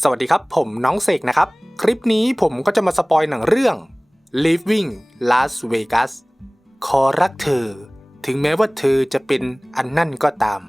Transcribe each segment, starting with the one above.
สวัสดีครับ ผมน้องเสกนะครับ คลิปนี้ผมก็จะมาสปอยหนังเรื่อง Living Las Vegas ขอรักเธอ ถึงแม้ว่าเธอจะเป็นอันนั่นก็ตาม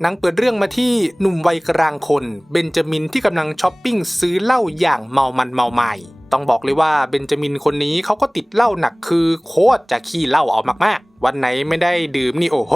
หนังเปิดเรื่องมาที่หนุ่มวัยกลางคน เบนจามินที่กำลังช้อปปิ้งซื้อเหล้าอย่างเมามันเมาไมาย ต้องบอกเลยว่าเบนจามินคนนี้เขาก็ติดเหล้าหนักคือโคตรจะขี้เหล้าเอามากๆ วันไหนไม่ได้ดื่มนี่โอ้โห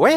เว้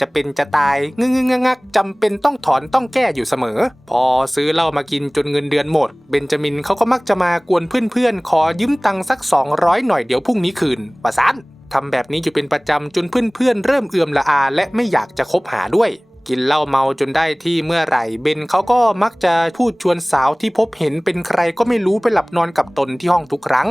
จะเป็นจะตายงึงงงักจำเป็นต้องถอนต้องแก้อยู่เสมอ พอซื้อเหล้ามากินจนเงินเดือนหมด เบนจามินเขาก็มักจะมากวนเพื่อนๆ ขอยืมตังค์สัก 200 หน่อยเดี๋ยวพรุ่งนี้คืนประสานทำแบบนี้อยู่เป็นประจำจนเพื่อนๆเริ่มเอื่อมละอาและไม่อยากจะคบหาด้วย กินเหล้าเมาจนได้ที่เมื่อไหร่เบนเขาก็มักจะพูดชวนสาวที่พบเห็นเป็นใครก็ไม่รู้ไปหลับนอนกับตนที่ห้องทุกครั้ง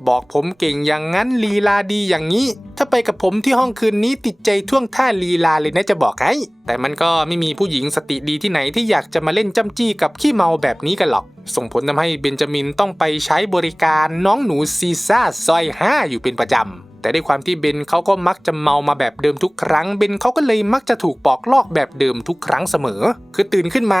บอกผมเก่งอย่างนั้นลีลาดีอย่างนี้ ถ้าไปกับผมที่ห้องคืนนี้ติดใจท่วงท่าลีลาเลยนะจะบอกให้แต่มันก็ไม่มีผู้หญิงสติดีที่ไหนที่อยากจะมาเล่นจ้ำจี้กับขี้เมาแบบนี้กันหรอก ส่งผลทำให้เบนจามินต้องไปใช้บริการน้องหนูซีซ่าซอย 5 อยู่เป็นประจำ แต่ด้วยความที่เบนเขาก็มักจะเมามาแบบเดิมทุกครั้งเบนเขาก็เลยมักจะถูกปอกลอกแบบเดิมทุกครั้งเสมอ คือตื่นขึ้นมา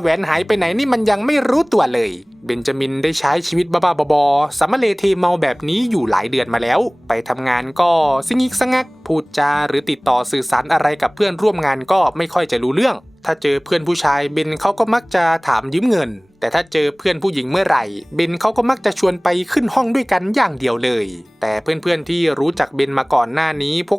แหวนหายไปไหนนี่มันยังไม่รู้ตัวเลยเบนจามินได้ใช้ชีวิตบ้าๆบอๆสามเลเทเมาแบบนี้อยู่หลายเดือนมาแล้ว ไปทำงานก็ซิงิกสงัก พูดจาหรือติดต่อสื่อสารอะไรกับเพื่อนร่วมงานก็ไม่ค่อยจะรู้เรื่อง ถ้าเจอเพื่อนผู้ชายเบนเขาก็มักจะถามยืมเงิน แต่ถ้าเจอเพื่อนผู้หญิงเมื่อไหร่ เบนเขาก็มักจะชวนไปขึ้นห้องด้วยกันอย่างเดียวเลย แต่เพื่อนๆที่รู้จักเบนมาก่อนหน้านี้ พว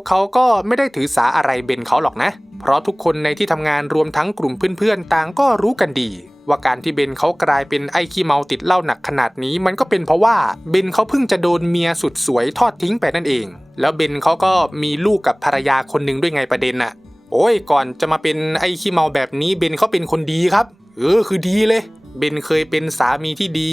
กเขาก็ไม่ได้ถือสาอะไรเบนเขาหรอกนะ เพราะทุกคนในที่ทำงานรวมทั้งกลุ่มเพื่อนๆต่างก็รู้กันดี ว่าการที่เบนเขากลายเป็นไอ้ขี้เมาติดเหล้าหนักขนาดนี้ มันก็เป็นเพราะว่าเบนเขาเพิ่งจะโดนเมียสุดสวยทอดทิ้งไปนั่นเอง แล้วเบนเขาก็มีลูกกับภรรยาคนหนึ่งด้วยไงประเด็นน่ะ โอ้ยก่อนจะมาเป็นไอ้ขี้เมาแบบนี้เบนเขาเป็นคนดีครับ เออคือดีเลย เบนเคยเป็นสามีที่ดี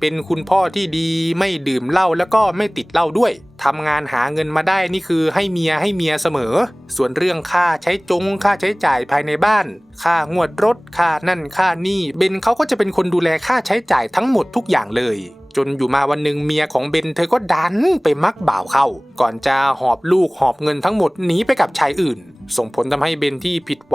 เป็นคุณพ่อที่ดี ไม่ดื่มเหล้าแล้วก็ไม่ติดเหล้าด้วยทำงานหาเงินมาได้นี่คือให้เมียให้เมียเสมอ ส่วนเรื่องค่าใช้จงค่าใช้จ่ายภายในบ้าน ค่างวดรถค่านั่นค่านี่เบนเขาก็จะเป็นคนดูแลค่าใช้จ่ายทั้งหมดทุกอย่างเลย จนอยู่มาวันหนึ่งเมียของเบนเธอก็ดันไปมักบ่าวเข้า ก่อนจะหอบลูกหอบเงินทั้งหมดหนีไปกับชายอื่น ส่งผลทำให้เบนที่ผิดห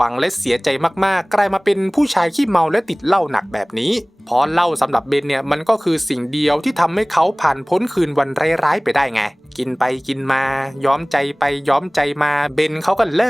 วังและเสียใจมากๆ กลายมาเป็นผู้ชายขี้เมาและติดเหล้าหนักแบบนี้เพราะเหล้าสำหรับเบนเนี่ยมันก็คือสิ่งเดียวที่ทำให้เขาผ่านพ้นคืนวันร้ายๆไปได้ไง กินไปกินมา ย้อมใจไปย้อมใจมาเบนเขาก็เล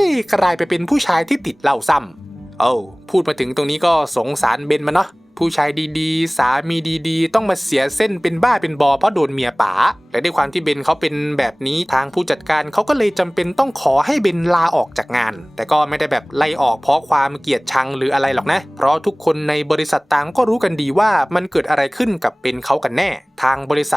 ยกลายไปเป็นผู้ชายที่ติดเหล้าซ้ำเอ้าพูดมาถึงตรงนี้ก็สงสารเบนมันเนาะ ผู้ชายดีๆ สามีดีๆ ต้องมาเสียเส้นเป็นบ้าเป็นบอเพราะโดนเมียป๋าและด้วยความที่เบนเขาเป็นแบบนี้ทางผู้จัดการเขาก็เลยจำเป็นต้องขอให้เบนลาออกจากงาน แต่ก็ไม่ได้แบบไล่ออกเพราะความเกลียดชังหรืออะไรหรอกนะ เพราะทุกคนในบริษัทต่างก็รู้กันดีว่ามันเกิดอะไรขึ้นกับเบนเขากันแน่ ทางบริษั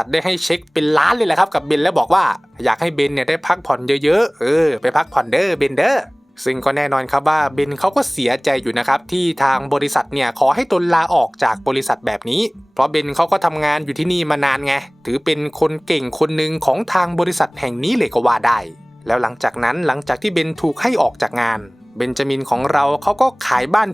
ทได้ให้เช็คเป็นล้านเลยแหละครับกับเบนแล้วบอกว่า อยากให้เบนเนี่ยได้พักผ่อนเยอะๆเออไปพักผ่อนเด้อเบนเด้อ ซึ่งก็แน่นอนครับว่าเบนเขาก็เสียใจอยู่นะครับที่ทางบริษัทเนี่ยขอให้ตนลาออกจากบริษัทแบบนี้ เพราะเบนเขาก็ทำงานอยู่ที่นี่มานานไง ถือเป็นคนเก่งคนหนึ่งของทางบริษัทแห่งนี้เลยก็ว่าได้ แล้วหลังจากนั้นหลังจากที่เบนถูกให้ออกจากงาน เบนจามินของเราเขาก็ขายบ้าน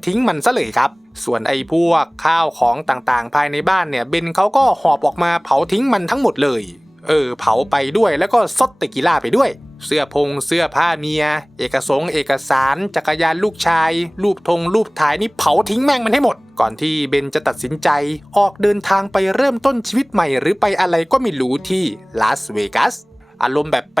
ทิ้งมันซะเลยครับ ส่วนไอ้พวกข้าวของต่างๆ ภายในบ้านเนี่ยเบนเขาก็หอบออกมาเผาทิ้งมันทั้งหมดเลย เออ เผาไปด้วยแล้วก็ซดเตกิล่าไปด้วย เสื้อพงเสื้อผ้าเมีย เอกสงเอกสาร จักรยานลูกชาย รูปธงรูปถ่ายนี่เผาทิ้งแม่งมันให้หมด ก่อนที่เบนจะตัดสินใจ ออกเดินทางไปเริ่มต้นชีวิตใหม่ หรือไปอะไรก็ไม่รู้ที่ลาสเวกัสอารมณ์แบบไป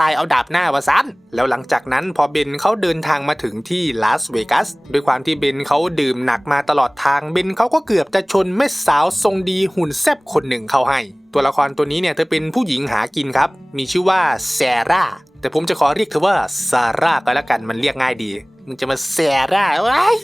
ตายเอาดาบหน้าวะซันแล้วหลังจากนั้นพอเบนเขาเดินทางมาถึงที่ลาสเวกัสด้วยความที่เบนเขาดื่มหนักมาตลอดทางเบนเขาก็เกือบจะชนแม่สาวทรงดีหุ่นแซบคนหนึ่งเข้าให้ ตัวละครตัวนี้เนี่ยเธอเป็นผู้หญิงหากินครับ มีชื่อว่าแซร่า แต่ผมจะขอเรียกเธอว่าซาร่าก็แล้วกันมันเรียกง่ายดี มึงจะมาแซร่าไว้ย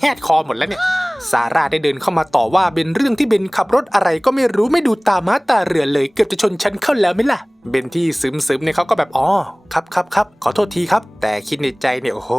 แฮดคอหมดแล้วเนี่ย ซาร่าได้เดินเข้ามาต่อว่าเป็นเรื่องที่เบนขับรถอะไรก็ไม่รู้ไม่ดูตาม้าตาเรือเลยเกือบจะชนฉันเข้าแล้วไหมล่ะ เบนที่ซึมซึมเนี่ยเขาก็แบบอ๋อครับครับครับขอโทษทีครับ แต่คิดในใจเนี่ยโอ้โห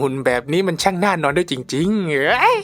หุ่นแบบนี้มันช่างน่านอนด้วยจริงๆเอ้ย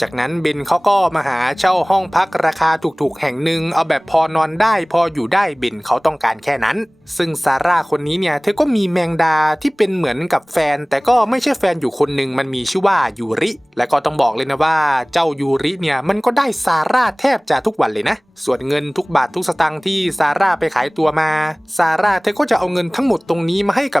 จากนั้นเบนเขาก็มาหาเช่าห้องพักราคาถูกๆแห่งหนึ่งเอาแบบพอนอนได้พออยู่ได้เบนเขาต้องการแค่นั้น ซึ่งซาร่าคนนี้เนี่ยเธอก็มีแมงดาที่เป็นเหมือนกับแฟน แต่ก็ไม่ใช่แฟนอยู่คนหนึ่งมันมีชื่อว่ายูริ และก็ต้องบอกเลยนะว่าเจ้ายูริเนี่ยมันก็ได้ซาร่าแทบจะทุกวันเลยนะ ส่วนเงินทุกบาททุกสตางค์ที่ซาร่าไปขายตัวมาซาร่าเธอก็จะเอาเงินทั้งหมดตรงนี้มาให้กั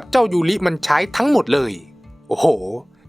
บเจ้ายูริมันใช้ทั้งหมดเลย โอ้โห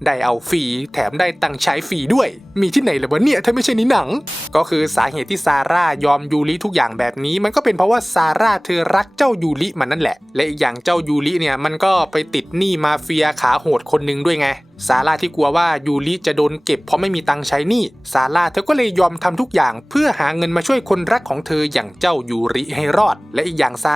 ได้เอาฟรีแถมได้ตังใช้ฟรีด้วย มีที่ไหนล่ะวะเนี่ยถ้าไม่ใช่ในหนัง ก็คือสาเหตุที่ซาร่ายอมยูริทุกอย่างแบบนี้ มันก็เป็นเพราะว่าซาร่าเธอรักเจ้ายูริมันนั่นแหละ และอีกอย่างเจ้ายูริเนี่ยมันก็ไปติดหนี้มาเฟียขาโหดคนหนึ่งด้วยไง ซาร่าที่กลัวว่ายูริจะโดนเก็บเพราะไม่มีตังค์ใช้หนี้ซาร่าเธอก็เลยยอมทำทุกอย่าง เพื่อหาเงินมาช่วยคนรักของเธออย่างเจ้ายูริให้รอด และอีกอย่างซา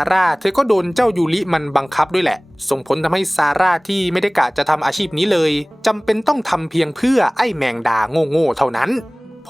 ร่าเธอก็โดนเจ้ายูริมันบังคับด้วยแหละ ส่งผลทำให้ซาร่าที่ไม่ได้กะจะทำอาชีพนี้เลยจำเป็นต้องทำเพียงเพื่อไอ้แมงดาโง่ๆเท่านั้น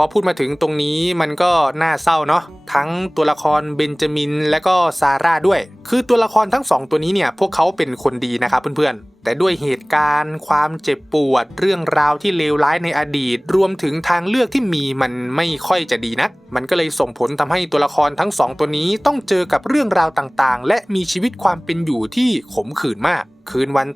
อพูดมาถึงตรงนี้มันก็น่าเศร้าเนาะทั้งตัวละครเบนจามิน และก็ซาร่าด้วย คือตัวละครทั้งสองตัวนี้เนี่ยพวกเขาเป็นคนดีนะครับเพื่อนๆ แต่ด้วยเหตุการณ์ ความเจ็บปวด เรื่องราวที่เลวร้ายในอดีต รวมถึงทางเลือกที่มีมันไม่ค่อยจะดีนัก มันก็เลยส่งผลทำให้ตัวละครทั้งสองตัวนี้ต้องเจอกับเรื่องราวต่างๆ และมีชีวิตความเป็นอยู่ที่ขมขื่นมาก คืนวัน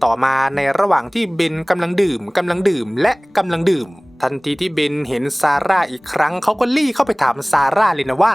ต่อมาในระหว่างที่เบนกำลังดื่มกำลังดื่มและกำลังดื่ม ทันทีที่เบนเห็นซาร่าอีกครั้งเขาก็รีเข้าไปถามซาร่าเลยนะว่า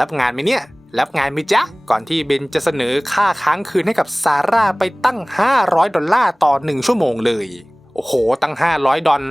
รับงานไหมเนี่ยรับงานไหมจ๊ะ ก่อนที่เบนจะเสนอค่าค้างคืนให้กับซาร่าไปตั้ง 500 ดอลลาร์ต่อ 1 ชั่วโมงเลย โอ้โห ตั้ง 500 ดอล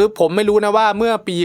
คือผมไม่รู้นะว่าเมื่อปี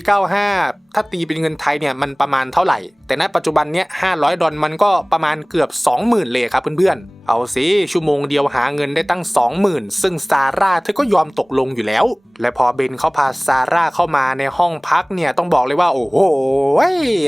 95 ถ้าตีเป็นเงินไทยเนี่ยมันประมาณเท่าไหร่ แต่ณปัจจุบันเนี้ย500 ดอลมันก็ประมาณเกือบ 20,000 เลยครับเพื่อนๆ เอาสิ ชั่วโมงเดียวหาเงินได้ตั้ง 20,000 ซึ่งซาร่าเธอก็ยอมตกลงอยู่แล้ว และพอเบนเขาพาซาร่าเข้ามาในห้องพักเนี่ยต้องบอกเลยว่าโอ้โห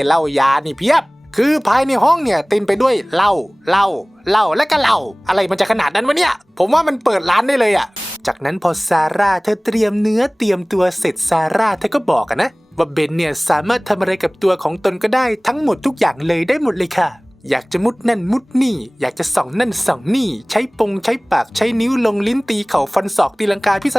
เหล้ายานี่เพียบ คือภายในห้องเนี่ยเต็มไปด้วยเหล้าเหล้าเหล้าและก็เหล้าอะไรมันจะขนาดนั้นวะเนี่ย ผมว่ามันเปิดร้านได้เลยอะจากนั้นพอซาร่าเธอเตรียมเนื้อเตรียมตัวเสร็จซาร่าเธอก็บอกกันนะว่าเบนเนี่ยสามารถทำอะไรกับตัวของตนก็ได้ทั้งหมดทุกอย่างเลยได้หมดเลยค่ะ อยากจะมุดนั่นมุดนี่ อยากจะส่องนั่นส่องนี่ ใช้ปงใช้ปากใช้นิ้วลงลิ้นตีเข่าฟันศอกตีลังกาพิส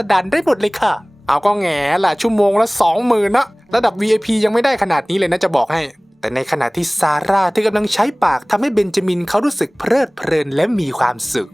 ดารได้หมดเลยค่ะ เอาก็แง่ละชั่วโมงละสองหมื่นนะระดับ VIP ยังไม่ได้ขนาดนี้เลยนะจะบอกให้ แต่ในขณะที่ซาร่าที่กำลังใช้ปากทำให้เบนจามินเขารู้สึกเพลิดเพลินและมีความสุข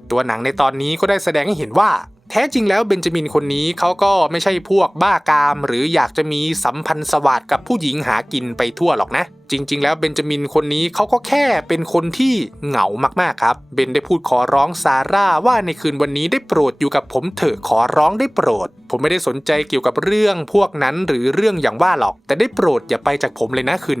ตัวหนังในตอนนี้ก็ได้แสดงให้เห็นว่า แท้จริงแล้วเบนจามินคนนี้เขาก็ไม่ใช่พวกบ้ากาม หรืออยากจะมีสัมพันธ์สวัสดกับผู้หญิงหากินไปทั่วหรอกนะ จริง ๆ แล้วเบนจามินคนนี้เขาก็แค่เป็นคนที่เหงามากๆครับ เบนได้พูดขอร้องซาร่าว่าในคืนวันนี้ได้โปรดอยู่กับผมเถอะขอร้องได้โปรด ผมไม่ได้สนใจเกี่ยวกับเรื่องพวกนั้นหรือเรื่องอย่างว่าหรอก แต่ได้โปรดอย่าไปจากผมเลยนะคืน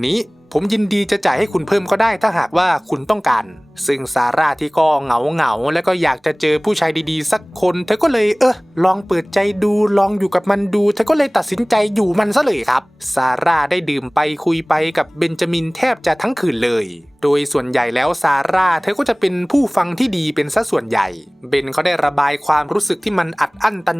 นี้ ผมยินดีจะจ่ายให้คุณเพิ่มก็ได้ถ้าหากว่าคุณต้องการ ซึ่งซาร่าที่ก็เหงาเหงาและก็อยากจะเจอผู้ชายดีๆ สักคน เธอก็เลยเออลองเปิดใจดูลองอยู่กับมันดู เธอก็เลยตัดสินใจอยู่มันซะเลยครับ ซาร่าได้ดื่มไปคุยไปกับเบนจามินแทบจะทั้งคืนเลย โดยส่วนใหญ่แล้วซาร่าเธอก็จะเป็นผู้ฟังที่ดีเป็นซะส่วนใหญ่ เบนเขาได้ระบายความรู้สึกที่มันอัดอั้นตัน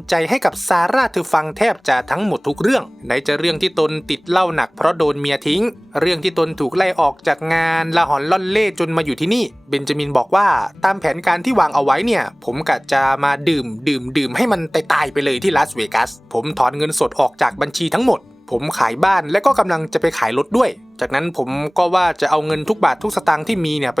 ใจให้กับซาร่าเธอฟังแทบจะทั้งหมดทุกเรื่องไหนจะเรื่องที่ตนติดเหล้าหนักเพราะโดนเมียทิ้ง เรื่องที่ตนถูกไล่ออกจากงานละหอนล่อนเล่จนมาอยู่ที่นี่เบนจามินบอกว่าตามแผนการที่วางเอาไว้เนี่ย ผมกะจะมาดื่มดื่มดื่มให้มันตายๆไปเลยที่ลาสเวกัส ผมถอนเงินสดออกจากบัญชีทั้งหมด ผมขายบ้านและก็กำลังจะไปขายรถด้วย จากนั้นผมก็ว่าจะเอาเงินทุกบาททุกสตางค์ที่มีเนี่ยไป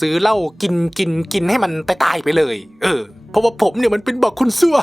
ซื้อเหล้ากินกินกินให้มันตายๆไปเลย เออ เพราะว่าผมเนี่ยมันเป็นบอกคุณซัว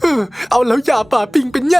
เออ เอาแล้วอย่าป่าปิงเป็นไง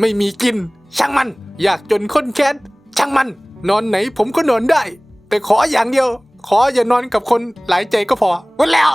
ไม่มีกิน ช่างมัน อยากจนค้นแค้นช่างมัน นอนไหนผมก็นอนได้ แต่ขออย่างเดียว ขออย่านอนกับคนหลายใจก็พอหมดแล้ว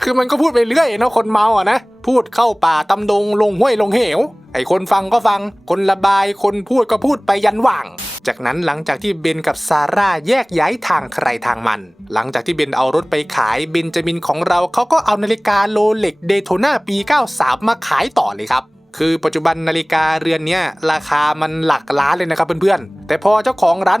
คือมันก็พูดไปเรื่อยเนาะคนเมาอะนะ พูดเข้าป่าตำดงลงห้วยลงเหว ไอ้คนฟังก็ฟัง คนระบายคนพูดก็พูดไปยันหว่างจากนั้นหลังจากที่เบนกับซาร่าแยกย้ายทางใครทางมัน หลังจากที่เบนเอารถไปขายเบนจามินของเราเขาก็เอานาฬิกาโรเล็กเดโทนาปี 93 มาขายต่อเลยครับ คือปัจจุบันนาฬิกาเรือนเนี้ยราคามันหลักล้านเลยนะครับเพื่อนๆ แต่พอเจ้าของร้าน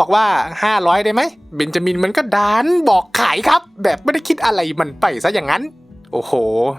บอกว่า 500 ได้ไหมเบนจามินมันก็ดันบอกขายครับ แบบไม่ได้คิดอะไรมันไปซะอย่างนั้น โอ้โห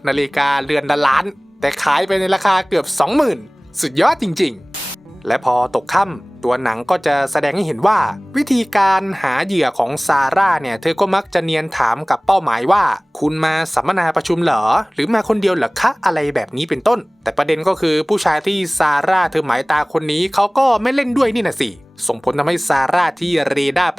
นาฬิกาเรือนละล้าน แต่ขายไปในราคาเกือบ 20,000 สุดยอดจริง ๆ และพอตกค่ำ ตัวหนังก็จะแสดงให้เห็นว่า วิธีการหาเหยื่อของซาร่าเนี่ยเธอก็มักจะเนียนถามกับเป้าหมายว่า คุณมาสัมมนาประชุมเหรอ หรือมาคนเดียวเหรอคะอะไรแบบนี้เป็นต้น แต่ประเด็นก็คือผู้ชายที่ซาร่าเธอหมายตาคนนี้เขาก็ไม่เล่นด้วยนี่นะสิส่งผลทำให้ซาร่าที่เรดา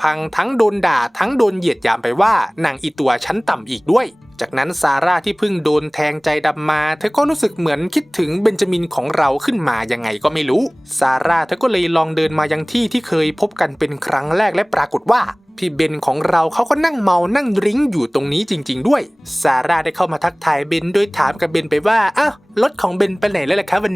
พังทั้งโดนด่าทั้งโดนเหยียดยามไปว่านางอีตัวชั้นต่ำอีกด้วย จากนั้นซาร่าที่เพิ่งโดนแทงใจดำมา เธอก็รู้สึกเหมือนคิดถึงเบนจามินของเราขึ้นมายังไงก็ไม่รู้ ซาร่าเธอก็เลยลองเดินมายังที่ที่เคยพบกันเป็นครั้งแรกและปรากฏว่าพี่เบนของเราเขาก็นั่งเมานั่งดริ้งอยู่ตรงนี้จริง ๆ ด้วย ซาร่าได้เข้ามาทักทายเบนโดยถามกับเบนไปว่า อ้าว รถของเบนไปไหนแล้วล่ะครับวัน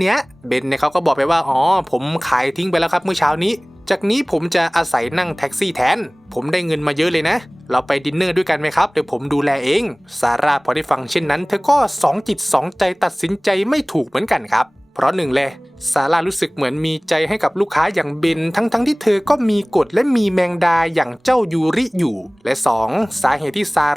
เนี้ย เบนเนี่ยเขาก็บอกไปว่า อ๋อ ผมขายทิ้งไปแล้วครับเมื่อเช้านี้ จากนี้ผมจะอาศัยนั่งแท็กซี่แทน ผมได้เงินมาเยอะเลยนะ เราไปดินเนอร์ด้วยกันไหมครับเดี๋ยวผมดูแลเอง ซาร่าพอได้ฟังเช่นนั้น เธอก็สองจิตสองใจตัดสินใจไม่ถูกเหมือนกันครับ เพราะหนึ่งเลย ซาร่ารู้สึกเหมือนมีใจให้กับลูกค้าอย่างเบนทั้งๆทที่เธอก็มีกฎและมีแมงดาอย่างเจ้ายูริอยู่ และ 2. สาเหตุที่ซา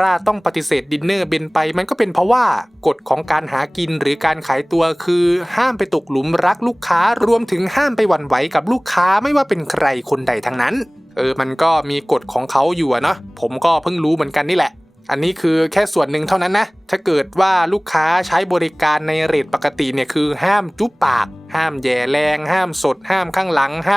ร่าต้องปฏิเสธดินเนอร์เบนไป มันก็เป็นเพราะว่ากฎของการหากินหรือการขายตัวคือ ห้ามไปตกหลุมรักลูกค้ารวมถึงห้ามไปหวั่นไหวกับลูกค้าไม่ว่าเป็นใครคนใดทั้งนั้น เออมันก็มีกฎของเขาอยู่อะเนาะผมก็เพิ่งรู้เหมือนกันนี่แหละ อันนี้คือแค่ส่วนหนึ่งเท่านั้นนะ ถ้าเกิดว่าลูกค้าใช้บริการในเรทปกติเนี่ยคือห้ามจุ๊บปาก ห้ามแย่แรง ห้ามสด ห้ามข้างหลัง ห้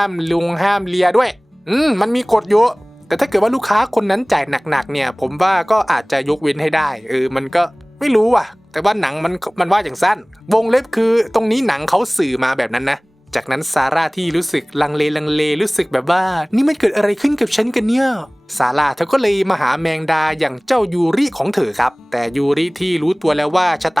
ามลุง ห้ามเลียด้วย อืม มันมีกฎอยู่แต่ถ้าเกิดว่าลูกค้าคนนั้นจ่ายหนักๆเนี่ย ผมว่าก็อาจจะยกเว้นให้ได้ เออ มันก็ไม่รู้ว่ะ แต่ว่าหนังมันมันว่าอย่างสั้น วงเล็บคือตรงนี้หนังเขาสื่อมาแบบนั้นนะ จากนั้นซาร่าที่รู้สึกลังเลลังเลรู้สึกแบบว่า นี่มันเกิดอะไรขึ้นกับฉันกันเนี่ย ซาร่าเธอก็เลยมาหาแมงดาอย่างเจ้ายูริของเธอครับ แต่ยูริที่รู้ตัวแล้วว่าชะต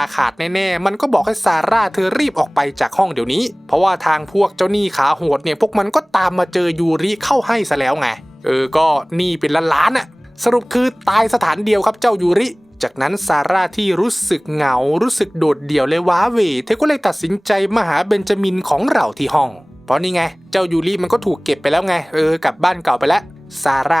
าขาดแน่ๆ มันก็บอกให้ซาร่าเธอรีบออกไปจากห้องเดี๋ยวนี้ เพราะว่าทางพวกเจ้าหนี้ขาโหดเนี่ยพวกมันก็ตามมาเจอยูริเข้าให้ซะแล้วไง เออ ก็หนี่เป็นล้านๆอะสรุปคือตายสถานเดียวครับเจ้ายูริจากนั้นซาร่าที่รู้สึกเหงา รู้สึกโดดเดี่ยวเลยว้าเวเธอก็เลยตัดสินใจมาหาเบนจามินของเราที่ห้อง เพราะนี่ไง เจ้ายูริมันก็ถูกเก็บไปแล้วไง เออกลับบ้านเก่าไปแล้ว ซาร่า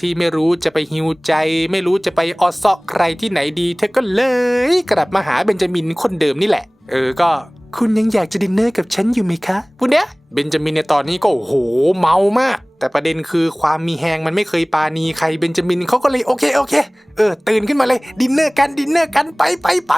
ที่ไม่รู้จะไปฮิวใจ ไม่รู้จะไปออซอกใครที่ไหนดี เธอก็เลยกลับมาหาเบนจามินคนเดิมนี่แหละ เออก็คุณยังอยากจะดินเนอร์กับฉันอยู่ไหมคะพูดเนี้ย เบนจามินในตอนนี้ก็โอ้โหเมามาก แต่ประเด็นคือความมีแหงมันไม่เคยปาณีใครเบนจามินเขาก็เลยโอเคโอเค เออ ตื่นขึ้นมาเลยดินเนอร์กันดินเนอร์กันไปไปไป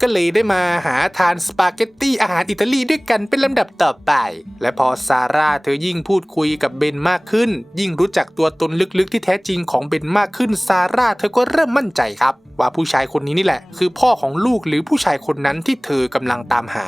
ก็เลยได้มาหาทานสปาเกตตี้อาหารอิตาลีด้วยกันเป็นลำดับต่อไป และพอซาร่าเธอยิ่งพูดคุยกับเบนมากขึ้น ยิ่งรู้จักตัวตนลึกๆที่แท้จริงของเบนมากขึ้นซาร่าเธอก็เริ่มมั่นใจครับ ว่าผู้ชายคนนี้นี่แหละ คือพ่อของลูกหรือผู้ชายคนนั้นที่เธอกำลังตามหา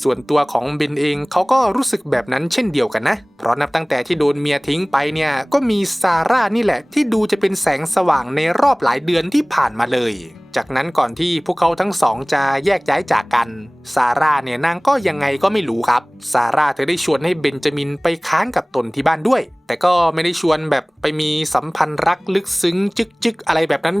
ส่วนตัวของเบนเองเขาก็รู้สึกแบบนั้นเช่นเดียวกันนะ เพราะนับตั้งแต่ที่โดนเมียทิ้งไปเนี่ย ก็มีซาร่านี่แหละ ที่ดูจะเป็นแสงสว่างในรอบหลายเดือนที่ผ่านมาเลย จากนั้นก่อนที่พวกเขาทั้งสองจะแยกย้ายจากกัน ซาร่าเนี่ยนางก็ยังไงก็ไม่รู้ครับ ซาร่าเธอได้ชวนให้เบนจามินไปค้างกับตนที่บ้านด้วย แต่ก็ไม่ได้ชวนแบบไปมีสัมพันธ์รักลึกซึ้งจึกจึกอะไรแบบนั้นไ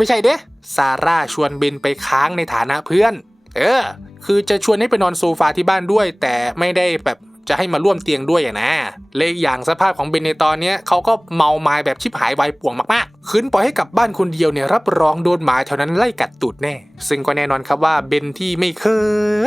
ม่ใช่เด้ซาร่าชวนเบนไปค้างในฐานะเพื่อน เออ คือจะชวนให้ไปนอนโซฟาที่บ้านด้วย แต่ไม่ได้แบบ จะให้มาร่วมเตียงด้วยอะนะเลขอย่างสภาพของเบนในตอนนี้เขาก็เมาไม้แบบชิบหายวายป่วงมากๆคืนปล่อยให้กลับบ้านคนเดียวเนี่ยรับรองโดนหมาแถวนั้นไล่กัดตูดแน่ ซึ่งก็แน่นอนครับว่าเบนที่ไม่เค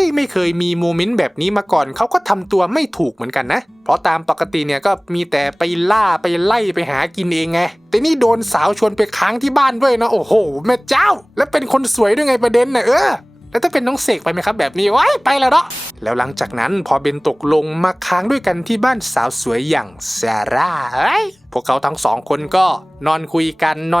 ย ไม่เคยมีโมเมนต์แบบนี้มาก่อนเขาก็ทำตัวไม่ถูกเหมือนกันนะ เพราะตามปกติเนี่ยก็มีแต่ไปล่าไปไล่ไปหากินเองไง แต่นี่โดนสาวชวนไปค้างที่บ้านด้วยนะโอ้โหแม่เจ้า แล้วเป็นคนสวยด้วยไงประเด็นน่ะเออ แล้วถ้าเป็นน้องเสกไปไหมครับแบบนี้ว้ายไปแล้วเนาะแล้วหลังจากนั้นพอเบนตกลงมาค้างด้วยกันที่บ้านสาวสวยอย่างซาร่าเอ้ยพวกเขาทั้งสองคนก็นอนคุยกันนอ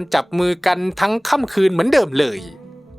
นจับมือกันทั้งค่ำคืนเหมือนเดิมเลย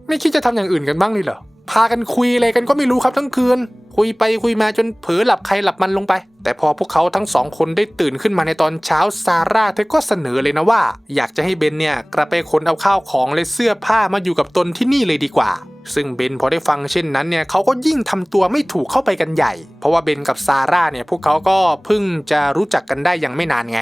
ไม่คิดจะทำอย่างอื่นกันบ้างเลยเหรอพากันคุยอะไรกันก็ไม่รู้ครับทั้งคืน คุยไปคุยมาจนเผลอหลับใครหลับมันลงไป แต่พอพวกเขาทั้งสองคนได้ตื่นขึ้นมาในตอนเช้าซาร่าเธอก็เสนอเลยนะว่า อยากจะให้เบนเนี่ยกลับไปขนเอาข้าวของและเสื้อผ้ามาอยู่กับตนที่นี่เลยดีกว่า ซึ่งเบนพอได้ฟังเช่นนั้นเนี่ยเขาก็ยิ่งทำตัวไม่ถูกเข้าไปกันใหญ่ เพราะว่าเบนกับซาร่าเนี่ยพวกเขาก็เพิ่งจะรู้จักกันได้ยังไม่นานไง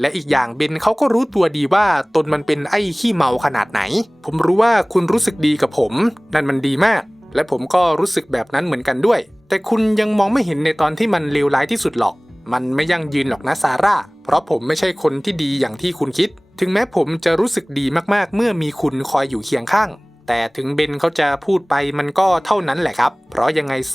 และอีกอย่างเบนเขาก็รู้ตัวดีว่าตนมันเป็นไอ้ขี้เมาขนาดไหน ผมรู้ว่าคุณรู้สึกดีกับผม นั่นมันดีมาก และผมก็รู้สึกแบบนั้นเหมือนกันด้วย แต่คุณยังมองไม่เห็นในตอนที่มันเลวร้ายที่สุดหรอก มันไม่ยั่งยืนหรอกนะซาร่า เพราะผมไม่ใช่คนที่ดีอย่างที่คุณคิด ถึงแม้ผมจะรู้สึกดีมากๆ เมื่อมีคุณคอยอยู่เคียงข้าง แต่ถึงเบนเขาจะพูดไปมันก็เท่านั้นแหละครับ เพราะยังไงซ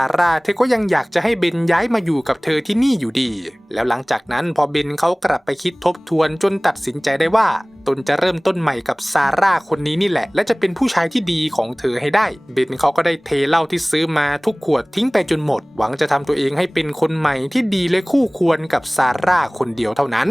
าร่าเธอก็ยังอยากจะให้เบนย้ายมาอยู่กับเธอที่นี่อยู่ดี แล้วหลังจากนั้นพอเบนเขากลับไปคิดทบทวนจนตัดสินใจได้ว่า ตนจะเริ่มต้นใหม่กับซาร่าคนนี้นี่แหละ และจะเป็นผู้ชายที่ดีของเธอให้ได้ เบนเขาก็ได้เทเหล้าที่ซื้อมาทุกขวดทิ้งไปจนหมด หวังจะทำตัวเองให้เป็นคนใหม่ที่ดีและคู่ควรกับซาร่าคนเดียวเท่านั้น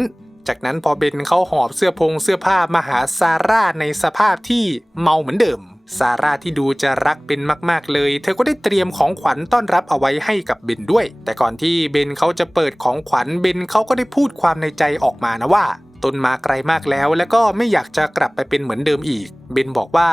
จากนั้นพอเบนเขาหอบเสื้อพงเสื้อผ้ามาหาซาร่าในสภาพที่เมาเหมือนเดิม ซาร่าที่ดูจะรักเบนมากๆเลย เธอก็ได้เตรียมของขวัญต้อนรับเอาไว้ให้กับเบนด้วย แต่ก่อนที่เบนเขาจะเปิดของขวัญเบนเขาก็ได้พูดความในใจออกมานะว่าตนมาไกลมากแล้ว และก็ไม่อยากจะกลับไปเป็นเหมือนเดิมอีก เบนบอกว่า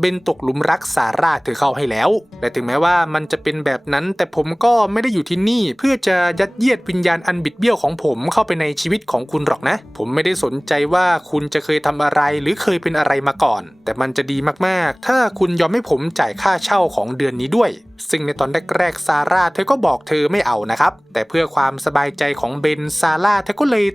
เบนตกหลุมรักซาร่าเธอเข้าให้แล้ว และถึงแม้ว่ามันจะเป็นแบบนั้น แต่ผมก็ไม่ได้อยู่ที่นี่เพื่อจะยัดเยียดวิญญาณอันบิดเบี้ยวของผมเข้าไปในชีวิตของคุณหรอกนะ ผมไม่ได้สนใจว่าคุณจะเคยทำอะไรหรือเคยเป็นอะไรมาก่อน แต่มันจะดีมากๆ ถ้าคุณยอมให้ผมจ่ายค่าเช่าของเดือนนี้ด้วย ซึ่งในตอนแรกๆซาร่าเธอก็บอกเธอไม่เอานะครับแต่เพื่อความสบายใจของเบนซาร่าเธอก็เลย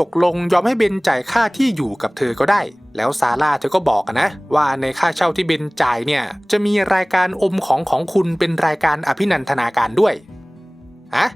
ตกลงยอมให้เบนจ่ายค่าที่อยู่กับเธอก็ได้แล้วซาร่าเธอก็บอกนะ ว่าในค่าเช่าที่เบนจ่ายเนี่ย จะมีรายการอมของของคุณเป็นรายการอภินันทนาการด้วยอะ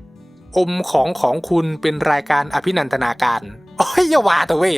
อมของของคุณเป็นรายการอภินันทนาการโอ้ยอย่าว่าแต่เว้ย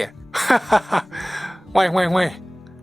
ว้ายว้ายว้าย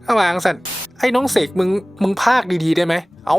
เอาวางสันไอ้น้องเสกมึงมึงพากดีๆได้ไหม เอา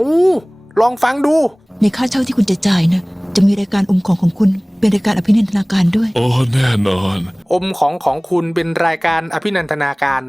ลองฟังดู ในค่าเช่าที่คุณจะจ่ายนะ จะมีรายการอมของของคุณ เป็นรายการอภินันทนาการด้วย โอ้แน่นอน อมของของคุณเป็นรายการอภินันทนาการ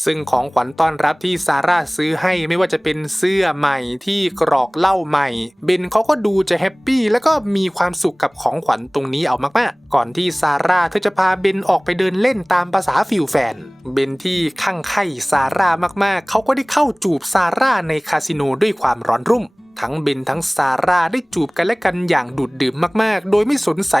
ซึ่งของขวัญต้อนรับที่ซาร่าซื้อให้ไม่ว่าจะเป็นเสื้อใหม่ที่กรอกเหล้าใหม่เบนเขาก็ดูจะแฮปปี้แล้วก็มีความสุขกับของขวัญตรงนี้เอามากๆ ก่อนที่ซาร่าเธอจะพาเบนออกไปเดินเล่นตามภาษาฟิลแฟน เบนที่ข้างไข่ซาร่ามากๆ เขาก็ได้เข้าจูบซาร่าในคาสิโนด้วยความร้อนรุ่ม ทั้งเบนทั้งซาร่าได้จูบกันและกันอย่างดูดดื่มมากๆ โดยไม่สนสา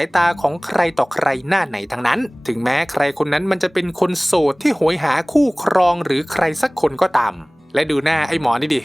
ยตาของใครต่อใครหน้าไหนทั้งนั้น ถึงแม้ใครคนนั้นมันจะเป็นคนโสดที่โหยหาคู่ครองหรือใครสักคนก็ตาม และดูหน้าไอ้หมอนี่ดิ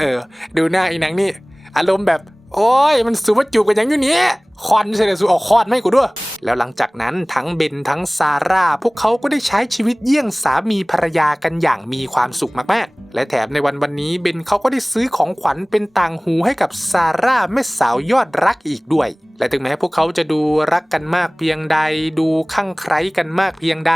เออ ดูหน้าไอ้นางนี่ อารมณ์แบบ โอ้ยมันสูมาจูบกันอย่างอยู่เนี้ยคอนเสด็จสูออกคอนไม่กูด้วย แล้วหลังจากนั้นทั้งเบนทั้งซาร่า พวกเขาก็ได้ใช้ชีวิตเยี่ยงสามีภรรยากันอย่างมีความสุขมากๆ และแถมในวันวันนี้เบนเขาก็ได้ซื้อของขวัญเป็นต่างหูให้กับซาร่าแม่สาวยอดรักอีกด้วย และถึงแม้พวกเขาจะดูรักกันมากเพียงใด ดูข้างใครกันมากเพียงใด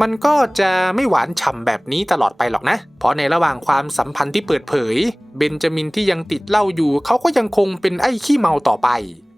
มันก็จะไม่หวานฉ่ำแบบนี้ตลอดไปหรอกนะ เพราะในระหว่างความสัมพันธ์ที่เปิดเผย เบนจามินที่ยังติดเหล้าอยู่เขาก็ยังคงเป็นไอ้ขี้เมาต่อไป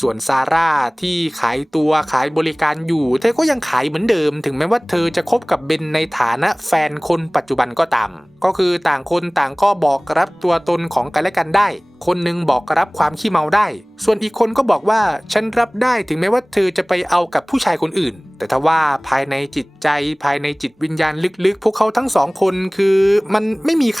ส่วนซาร่าที่ขายตัวขายบริการอยู่ เธอก็ยังขายเหมือนเดิม ถึงแม้ว่าเธอจะคบกับเบนในฐานะแฟนคนปัจจุบันก็ตาม ก็คือต่างคนต่างก็บอกรับตัวตนของกันและกันได้ คนหนึงบอกรับความขี้เมาได้ ส่วนอีกคนก็บอกว่าฉันรับได้ถึงแม้ว่าเธอจะไปเอากับผู้ชายคนอื่น แต่ถ้าว่าภายในจิตใจภายในจิตวิญญาณลึกๆ พวกเขาทั้งสองคนคือ มันไม่มีใ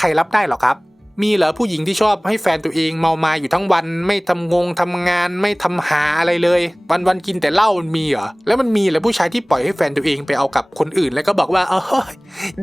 ครรับได้หรอกครับ มีเหรอผู้หญิงที่ชอบให้แฟนตัวเองเมามาอยู่ทั้งวันไม่ทำงงทำงานไม่ทำหาอะไรเลย วันวันกินแต่เหล้ามันมีเหรอแล้วมันมีเหรอผู้ชายที่ปล่อยให้แฟนตัวเองไปเอากับคนอื่น แล้วก็บอกว่าเออ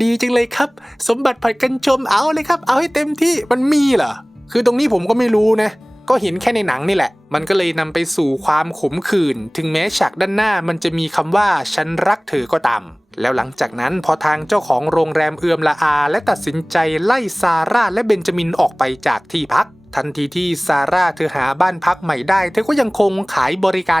ดีจังเลยครับ สมบัติผัดกันชมเอาเลยครับ เอาให้เต็มที่มันมีเหรอคือตรงนี้ผมก็ไม่รู้นะก็เห็นแค่ในหนังนี่แหละ มันก็เลยนำไปสู่ความขมขื่น ถึงแม้ฉากด้านหน้ามันจะมีคำว่าฉันรักเธอก็ตาม แล้วหลังจากนั้นพอทางเจ้าของโรงแรมเอือมละอา และตัดสินใจไล่ซาร่าและเบนจามินออกไปจากที่พัก ทันทีที่ซาร่าเธอหาบ้านพักใหม่ได้ เธอก็ยังคงขายบริการ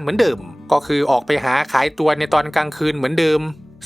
เหมือนเดิม ก็คือออกไปหาขายตัวในตอนกลางคืนเหมือนเดิม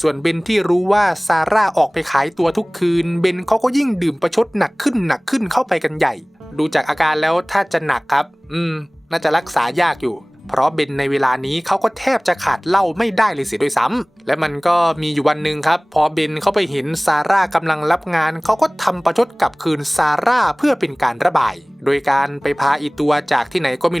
ส่วนเบนที่รู้ว่าซาร่าออกไปขายตัวทุกคืน เบนเขาก็ยิ่งดื่มประชดหนักขึ้นหนักขึ้นเข้าไปกันใหญ่ ดูจากอาการแล้วถ้าจะหนักครับ อืม น่าจะรักษายากอยู่ เพราะเบนในเวลานี้เขาก็แทบจะขาดเหล้าไม่ได้เลยเสียด้วยซ้ำและมันก็มีอยู่วันหนึ่งครับพอเบนเขาไปเห็นซาร่ากำลังรับงานเขาก็ทำประชดกลับคืนซาร่าเพื่อเป็นการระบายโดยการไปพาอีตัวจากที่ไหนก็ไม่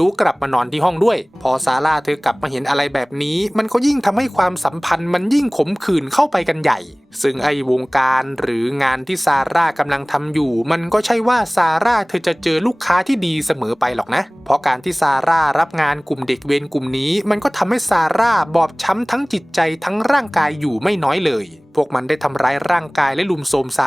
รู้กลับมานอนที่ห้องด้วย พอซาร่าเธอกลับมาเห็นอะไรแบบนี้ มันก็ยิ่งทำให้ความสัมพันธ์มันยิ่งขมขื่นเข้าไปกันใหญ่ ซึ่งไอ้วงการหรืองานที่ซาร่ากำลังทำอยู่ มันก็ใช่ว่าซาร่าเธอจะเจอลูกค้าที่ดีเสมอไปหรอกนะ เพราะการที่ซาร่ารับงานกลุ่มเด็กเวรกลุ่มนี้ มันก็ทำให้ซาร่าบอบช้ำทั้งจิตใจทั้งร่างกายอยู่ไม่น้อยเลยพวกมันได้ทำร้ายร่างกายและลุมโทมซา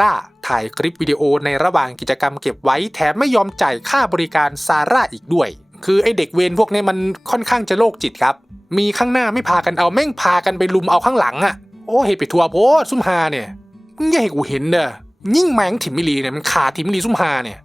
ร่า ถ่ายคลิปวิดีโอในระหว่างกิจกรรมเก็บไว้แถมไม่ยอมจ่ายค่าบริการซาร่าอีกด้วย คือไอเด็กเวรพวกนี้มันค่อนข้างจะโรคจิตครับ มีข้างหน้าไม่พากันเอาแม่งพากันไปลุมเอาข้างหลังอะ่ะ โอ้เห็ดไปทัวโพซุ่มฮาเนี่ยมึงอย่าให้กูเห็นเด้อยิ่งแมงถิมมิลีเนี่ยมันขาถิมมิลีซุ่มฮาเนี่ย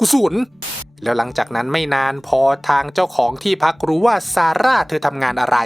กุศลแล้วหลังจากนั้นไม่นานพอทางเจ้าของที่พักรู้ว่าซาร่าเธอทำงานอะไร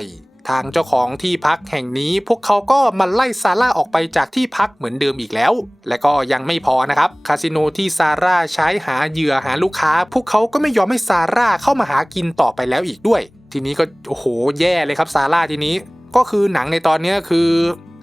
ทางเจ้าของที่พักแห่งนี้ พวกเขาก็มาไล่ซาร่าออกไปจากที่พักเหมือนเดิมอีกแล้ว และก็ยังไม่พอนะครับคาสิโนที่ซาร่าใช้หาเหยื่อหาลูกค้า พวกเขาก็ไม่ยอมให้ซาร่าเข้ามาหากินต่อไปแล้วอีกด้วย ทีนี้ก็โอ้โหแย่เลยครับซาร่าทีนี้ ก็คือหนังในตอนนี้คือ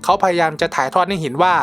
เขาพยายามจะถ่ายทอดให้เห็นว่า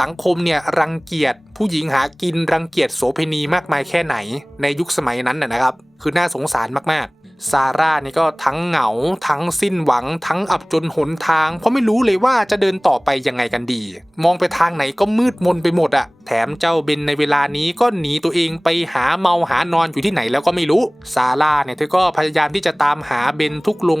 สังคมเนี่ยรังเกียจผู้หญิงหากินรังเกียจโสเภณีมากมายแค่ไหน ในยุคสมัยนั้นนะนะครับ คือน่าสงสารมากๆ ซาร่านี่ก็ทั้งเหงา ทั้งสิ้นหวัง ทั้งอับจนหนทาง เพราะไม่รู้เลยว่าจะเดินต่อไปยังไงกันดี มองไปทางไหนก็มืดมนไปหมดอะแถมเจ้าเบนในเวลานี้ก็หนีตัวเองไปหาเมาหานอนอยู่ที่ไหนแล้วก็ไม่รู้ ซาร่าเนี่ยเธอก็พยายามที่จะตามหาเบนทุกโรง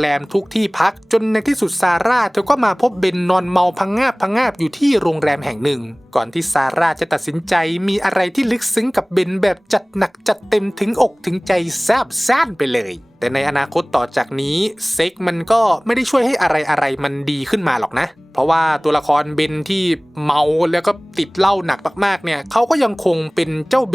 แรมทุกที่พัก จนในที่สุดซาร่าเธอก็มาพบเบนนอนเมาพังงาบพังงาบอยู่ที่โรงแรมแห่งหนึ่ง ก่อนที่ซาร่าจะตัดสินใจมีอะไรที่ลึกซึ้งกับเบนแบบจัดหนักจัดเต็มถึงอกถึงใจแซบซ่านไปเลย แต่ในอนาคตต่อจากนี้เซ็กมันก็ไม่ได้ช่วยให้อะไรอะไรๆมันดีขึ้นมาหรอกนะ เพราะว่าตัวละครเบนที่เมาแล้วก็ติดเหล้าหนักมากๆเนี่ยเขาก็ยังคงเป็นเจ้าเบ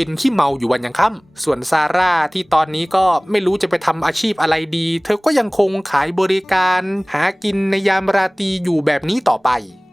นขี้เมาอยู่วันยังค่ำส่วนซาร่าที่ตอนนี้ก็ไม่รู้จะไปทำอาชีพอะไรดี เธอก็ยังคงขายบริการ หากินในยามราตรีอยู่แบบนี้ต่อไป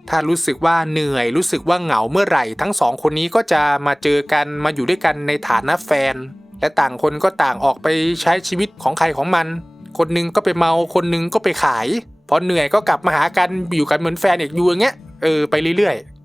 ถ้ารู้สึกว่าเหนื่อยรู้สึกว่าเหงาเมื่อไหร่ ทั้งสองคนนี้ก็จะมาเจอกันมาอยู่ด้วยกันในฐานะแฟน และต่างคนก็ต่างออกไปใช้ชีวิตของใครของมัน คนหนึงก็ไปเมาคนหนึงก็ไปขายพอเหนื่อยก็กลับมาหากันอยู่กันเหมือนแฟนอีกอยู่อย่างเงี้ยเออไปเรื่อยๆ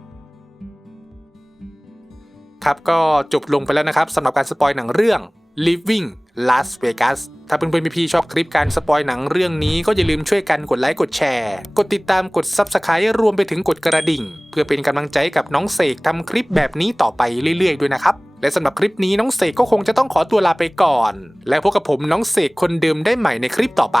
ครับก็จบลงไปแล้วนะครับสำหรับการสปอยหนังเรื่อง Living Las Vegas ถ้าเพื่อนๆพี่ๆชอบคลิปการสปอยหนังเรื่องนี้ก็อย่าลืมช่วยกันกดไลค์กดแชร์ กดติดตามกด Subscribe รวมไปถึงกดกระดิ่ง เพื่อเป็นกำลังใจกับน้องเสกทำคลิปแบบนี้ต่อไปเรื่อยๆด้วยนะครับ และสำหรับคลิปนี้น้องเสกก็คงจะต้องขอตัวลาไปก่อน และพบกับผมน้องเสกคนเดิมได้ใหม่ในคลิปต่อไป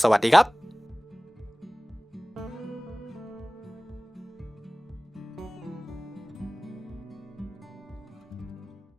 สวัสดีครับ